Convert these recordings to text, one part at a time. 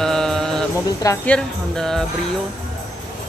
Eh, mobil terakhir Honda Brio.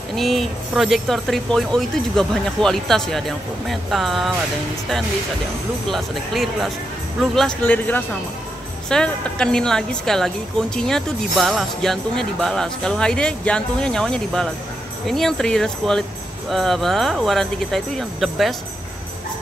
Ini proyektor 3.0 itu juga banyak kualitas ya. Ada yang full metal ada yang stainless ada yang blue glass ada clear glass. Blue glass clear glass sama. Saya tekenin lagi sekali lagi kuncinya tuh dibalas jantungnya dibalas. Kalau HD jantungnya nyawanya dibalas. Ini yang 3 years quality eh, apa waranti kita itu yang the best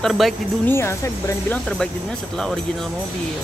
terbaik di dunia. Saya berani bilang terbaik di dunia setelah original mobil.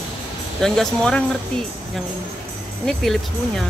Dan gak semua orang ngerti yang ini ini Philips punya.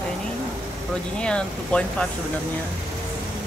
Nah, ini projinya yang 2.5 sebenarnya.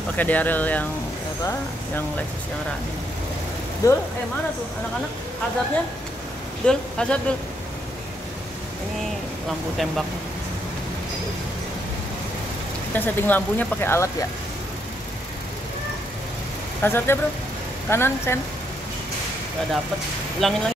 Pakai DRL yang apa? Yang Lexus yang running Dul, eh mana tuh anak-anak? Hazardnya? Dul, hazard Dul. Ini lampu tembak. Kita setting lampunya pakai alat ya. Hazardnya bro? Kanan sen. Gak dapet. Ulangin lagi